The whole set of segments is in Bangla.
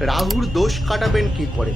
রাহুর দোষ কাটাবেন কি করে?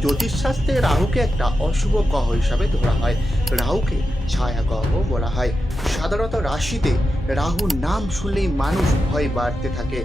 জ্যোতিষশাস্ত্রে রাহুকে একটা অশুভ গ্রহ হিসাবে ধরা হয়। রাহুকে ছায়া গ্রহ বলা হয়। সাধারণত রাশিতে রাহুর নাম শুনলেই মানুষ ভয় বাড়তে থাকে।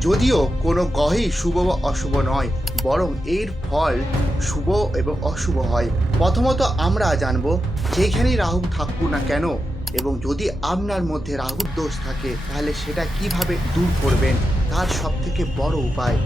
যদিও কোনো গ্রহই শুভ বা অশুভ নয়, বরং এর ফল শুভ এবং অশুভ হয়। প্রথমত আমরা জানব, যেখানেই রাহু থাকুক না কেন, এবং যদি আপনার মধ্যে রাহুর দোষ থাকে, তাহলে সেটা কীভাবে দূর করবেন? তার সব থেকে বড় উপায়।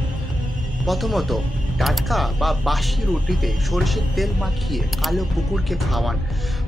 প্রথমত, টাটকা বা বাসি রুটিতে সরষের তেল মাখিয়ে কালো কুকুরকে খাওয়ান।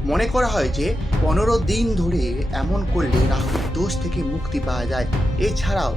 মনে করা হয় যে, পনেরো দিন ধরে এমন করলে রাহুর দোষ থেকে মুক্তি পাওয়া যায়। এছাড়াও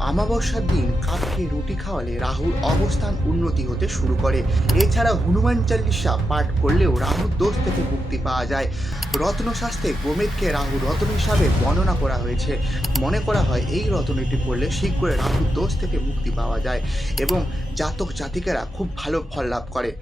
আমাবস্যার দিন কাককে রুটি খাওয়ালে রাহুর অবস্থান উন্নতি হতে শুরু করে। এছাড়া হনুমান চাল্লিশা পাঠ করলেও রাহুর দোষ থেকে মুক্তি পাওয়া যায়। রত্নশাস্ত্রে গোমেদকে রাহু রত্ন হিসাবে বর্ণনা করা হয়েছে। মনে করা হয় এই রত্নটি পড়লে শীঘ্রই রাহুর দোষ থেকে মুক্তি পাওয়া যায় এবং জাতক জাতিকেরা খুব ভালো ফল লাভ করে।